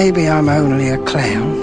Maybe I'm only a clown,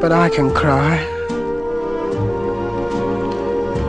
but I can cry.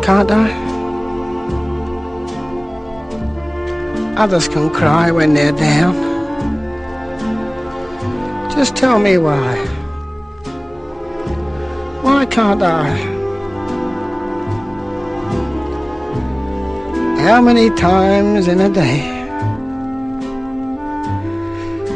Can't I? Others can cry when they're down. Just tell me why. Why can't I? How many times in a day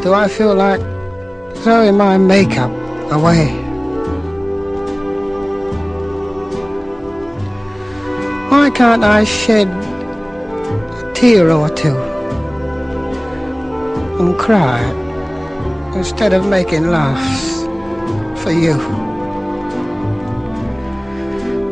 do I feel like throwing my makeup away? Why can't I shed a tear or two and cry instead of making laughs for you?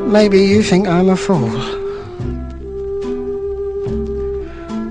Maybe you think I'm a fool,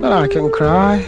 but I can cry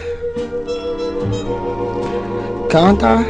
can't I?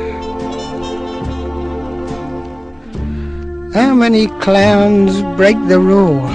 How many clowns break the rule?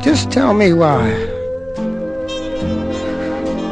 Just tell me why.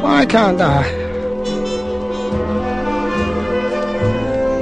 Why can't I?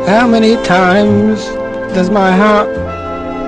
How many times does my heart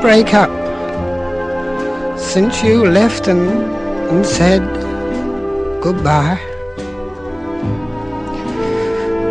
break up since you left and, and said goodbye?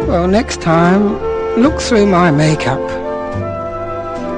Well, next time, look through my makeup.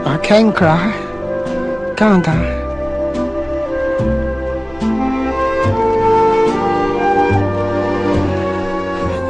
I can cry, can't I?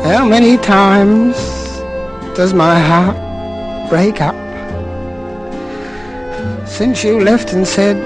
How many times does my heart break up since you left and said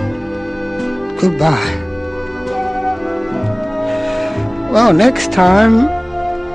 goodbye? Well, next time,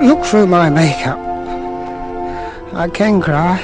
look through my makeup. I can cry,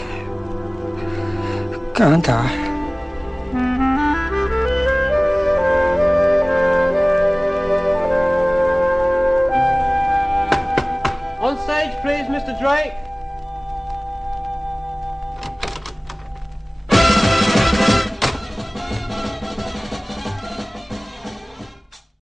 can't I? On stage, please, Mr. Drake.